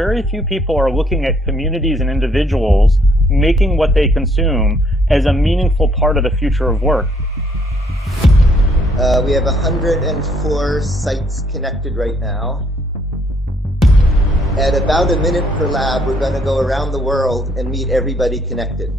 very few people are looking at communities and individuals making what they consume as a meaningful part of the future of work. Uh, we have 104 sites connected right now. At about a minute per lab, we're going to go around the world and meet everybody connected.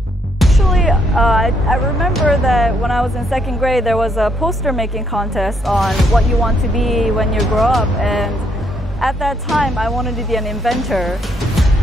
Actually, uh, I, I, remember that when I was in second grade, there was a poster making contest on what you want to be when you grow up. And at that time, I wanted to be an inventor.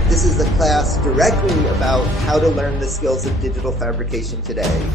This is a class directly about how to learn the skills of digital fabrication today.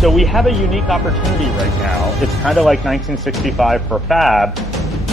So we have a unique opportunity right now. It's kind of like 1965 for Fab.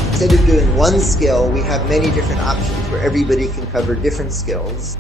Instead of doing one skill, we have many different options where everybody can cover different skills.